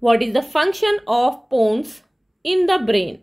What is the function of pons in the brain?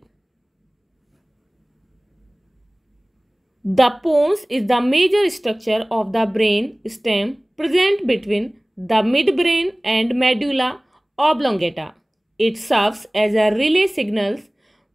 The pons is the major structure of the brain stem present between the midbrain and medulla oblongata. It serves as a relay signals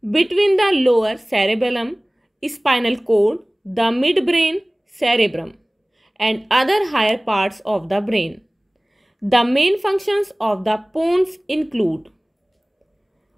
between the lower cerebellum, spinal cord, the midbrain, cerebrum, and other higher parts of the brain. The main functions of the pons include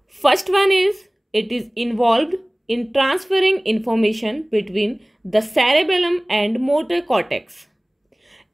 First one is it is involved in transferring information between the cerebellum and motor cortex.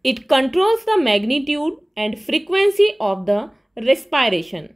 It controls the magnitude and frequency of the respiration.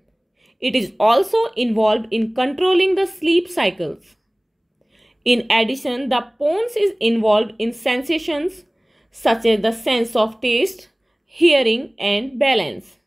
It is also involved in controlling the sleep cycles. In addition, the pons is involved in sensations such as the sense of taste, hearing and balance.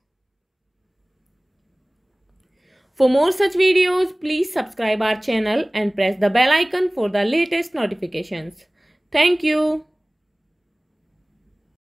For more such videos, please subscribe our channel and press the bell icon for the latest notifications. Thank you.